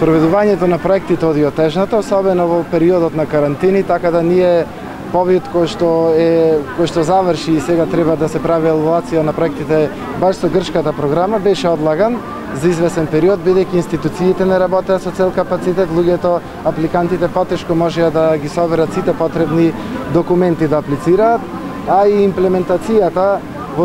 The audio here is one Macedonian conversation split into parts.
Проведувањето на проектите оди отежната, особено во периодот на карантини, така да ние повид кој што е кој што заврши и сега треба да се прави евалуација на проектите баш со грчката програма беше одлаган за извесен период бидејќи институциите не работеа со цел капацитет, луѓето, апликантите потешко можеа да ги соберат сите потребни документи да аплицираат, а и имплементацијата во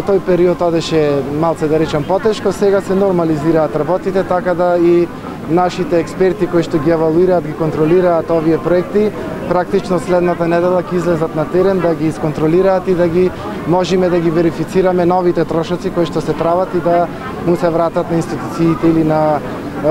тој период одеше малце да речам потешко, сега се нормализираат работите така да и нашите експерти кои што ги евалуираат, ги контролираат овие проекти, практично следната недела ќе излезат на терен да ги исконтролираат и да ги можеме да ги верифицираме новите трошоци кои што се прават и да му се вратат на институциите или на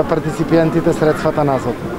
партиципиентите средствата назад.